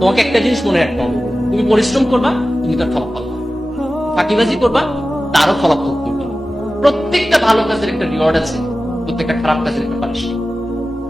তোমাকে একটা জিনিস মনে রাখতে হবে। তুমি পরিশ্রম করবা, তুমি তার ফলাফল। ফাঁকিবাজি করবা, তারও ফলাফল তুমি। প্রত্যেকটা ভালো কাজের একটা রিওয়ার্ড আছে, প্রত্যেকটা খারাপ কাজের একটা পানিশমেন্ট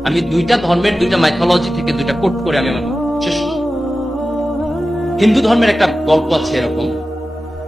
আমি দুইটা ধর্মের দুইটা মাইথোলজি থেকে দুইটা কোট করে আমি আমার শেষ হিন্দু ধর্মের একটা গল্প আছে এরকম,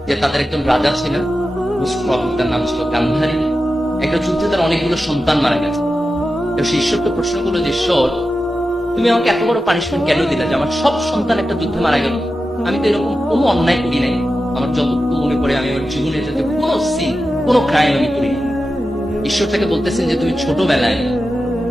যে তাদের একজন রাজা ছিলেন তার নাম ছিল গান্ধারী। একটা যুদ্ধে তার অনেকগুলো সন্তান মারা গেছে। তো সে ঈশ্বরকে প্রশ্ন করল যে, ঈশ্বর তুমি আমাকে এত বড় পানিশমেন্ট কেন দিলে যে আমার সব সন্তান একটা যুদ্ধে মারা গেল? আমি তো এরকম কোনো অন্যায় করি নাই। আমার যতটুকু মনে করে আমি আমার জীবনে যাতে কোনো সিন কোনো ক্রাইম আমি করি ঈশ্বর তাকে বলতেছেন যে তুমি ছোটবেলায়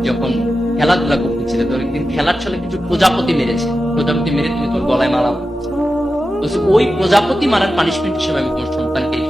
যখন খেলাধুলা করতেছিলে, তো একদিন খেলার ছলে কিছু প্রজাপতি মেরেছে। প্রজাপতি মেরে তুমি তোর গলায় মারা ওই প্রজাপতি মারার পানিশমেন্ট হিসেবে আমি তোমার সন্তানকে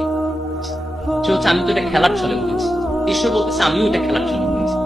সে আমি তো এটা খেলার ছলে করেছি। ঈশ্বর বলতেছে, আমিও এটা খেলার ছলে করেছি।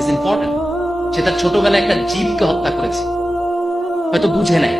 ইজ ইম্পর্টেন্ট সে তার ছোটবেলায় একটা জীবকে হত্যা করেছে। হয়তো বুঝে নাই।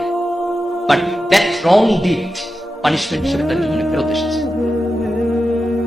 But that wrong deed punishment হিসেবে তার জীবনে ফেরত এসেছে।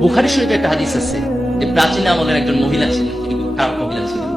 বুখারি শরীফে একটা হাদিস আছে যে প্রাচীন আমলের একজন মহিলা ছিলেন, তিনি খুব খারাপ মহিলা ছিলেন।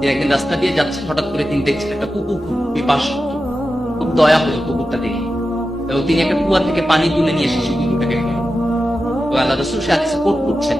তিনি একদিন রাস্তা দিয়ে যাচ্ছেন, হঠাৎ করে তিনি দেখছেন একটা কুকুর, খুব বিপাস খুব দয়া হলো কুকুরটা দেখে। এবং তিনি একটা কুয়া থেকে পানি তুলে নিয়ে এসে সেই কুকুরটাকে খাওয়ালেন। তো আল্লাহ রসুল সে কোট করছেন।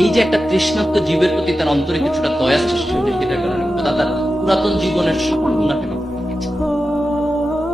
এই যে একটা তৃষ্ণাত্ম জীবের প্রতি তার অন্তরে কিছুটা দয়া সৃষ্টি হয়েছে সেটার কারণে খোদা তার পুরাতন জীবনের সকল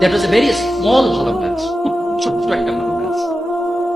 that was a very small ভালো কাজ, ছোট্ট একটা ভালো কাজ।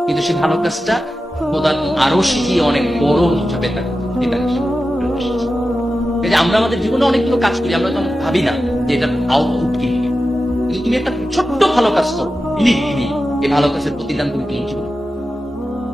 কিন্তু সেই ভালো কাজটা আরও শিখিয়ে অনেক বড় হিসাবে তাকে আমরা আমাদের জীবনে অনেকগুলো কাজ করি, আমরা তখন ভাবি না যে এটা আউটপুট কি। কিন্তু তুমি একটা ছোট্ট ভালো কাজ করো এই ভালো কাজের প্রতিদান তুমি তোমার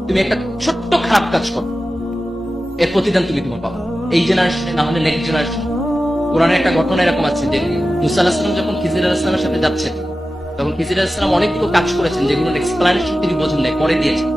তুমি একটা ছোট্ট খারাপ কাজ করো। এর প্রতিদান তুমি তোমার পাবো এই জেনারেশনে না হলে নেক্সট জেনারেশন কোরআনের একটা ঘটনা এরকম আছে যে মুসা আলাহিসাম যখন খিজির আলাহিসামের সাথে যাচ্ছেন, তখন খিজির আলাহিসাম অনেকগুলো কাজ করেছেন যেগুলোর এক্সপ্লানেশন তিনি বোঝেন নাই করে দিয়েছেন।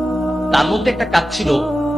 তার মধ্যে একটা কাজ ছিল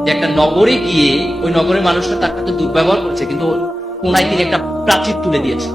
যে একটা নগরে গিয়ে ওই নগরের মানুষরা তার সাথে দুর্ব্যবহার করছে, কিন্তু কোনায় তিনি একটা প্রাচীর তুলে দিয়েছে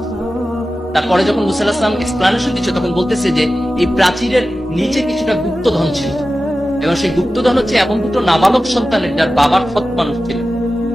তারপরে যখন মুসা আলাহিসাম এক্সপ্লানেশন দিচ্ছে, তখন বলতেছে যে এই প্রাচীরের নিচে কিছুটা গুপ্তধন ছিল। এবং সেই গুপ্তধন হচ্ছে এমন দুটো নাবালক সন্তানের যার বাবার সৎ মানুষ ছিল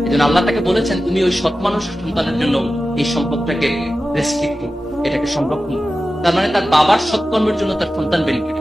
এই জন্য আল্লাহ তাকে বলেছেন, তুমি ওই সৎ মানুষের সন্তানের জন্য এই সম্পদটাকে রেস্ট্রিক্ট এটাকে সংরক্ষণ তার মানে তার বাবার সৎকর্মের জন্য তার সন্তান বেনিফিট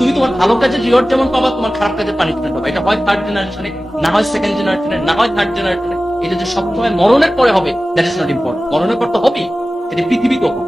তুমি তোমার ভালো কাজের রিওয়ার্ড যেমন পাবা, তোমার খারাপ কাজের পানিশমেন্ট পাবা। এটা হয় থার্ড জেনারেশনে না হয় সেকেন্ড জেনারেশনে না হয় থার্ড জেনারেশনে এটা যে সবসময় মরণের পরে হবে দ্যাট ইজ নট ইম্পর্টেন্ট মরণের পর তো হবেই। এটা পৃথিবীতে হবে।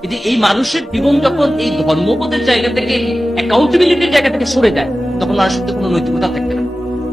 কিন্তু এই মানুষের জীবন যখন এই ধর্মবোধের জায়গা থেকে অ্যাকাউন্টেবিলিটির জায়গা থেকে সরে যায়, তখন মানুষের কোনো নৈতিকতা থাকবে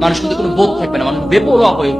মানুষের মধ্যে কোনো বোধ থাকবে না, মানুষ বেপরোয়া হয়ে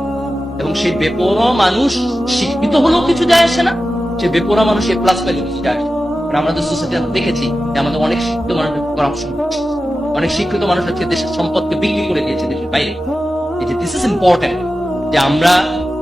এবং সেই বেপরোয়া মানুষ শিক্ষিত হলেও কিছু যায় আসে না সে বেপরোয়া মানুষ এ প্লাস ভ্যালু যায় আসে। কারণ আমাদের সোসাইটি আমরা দেখেছি যে আমাদের অনেক শিক্ষিত মানুষের করাপশন অনেক শিক্ষিত মানুষ আছে দেশের সম্পদকে বিক্রি করে দিয়েছে দেশের বাইরে এই যে দিস ইজ ইম্পর্টেন্ট যে আমরা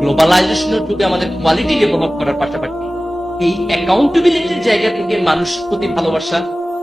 গ্লোবালাইজেশনের যুগে আমাদের কোয়ালিটি ডেভেলপ করার পাশাপাশি এই অ্যাকাউন্টেবিলিটির জায়গা থেকে মানুষের প্রতি ভালোবাসা,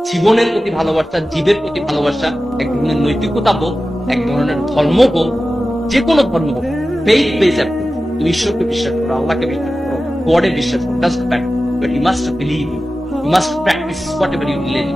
জীবনের প্রতি ভালোবাসা, জীবের প্রতি ভালোবাসা এক ধরনের নৈতিকতা বোধ এক ধরনের ধর্মবোধ যে কোনো ধর্মবোধ ফেইথ বেস তুমি ঈশ্বরকে বিশ্বাস করো, আল্লাহকে বিশ্বাস করো গডে বিশ্বাস করো does but but you must believe you must practice whatever you believe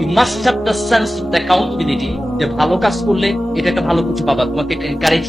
you must have the sense of the accountability যে ভালো কাজ করলে এটা একটা ভালো কিছু পাবা, তোমাকে এটা এনকারেজ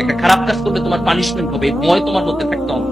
একটা খারাপ কাজ করলে তোমার পানিশমেন্ট হবে, ভয় তোমার মধ্যে থাকতে হবে।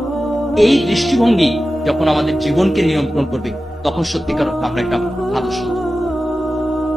এই দৃষ্টিভঙ্গি যখন আমাদের জীবনকে নিয়ন্ত্রণ করবে, তখন সত্যিকার আমরা একটা ভালো সমাজ।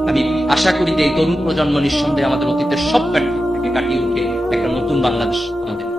আমি আশা করি যে এই তরুণ প্রজন্ম নিঃসন্দেহে আমাদের অতীতের সব ব্যর্থতা থেকে কাটিয়ে উঠে একটা নতুন বাংলাদেশ আমাদের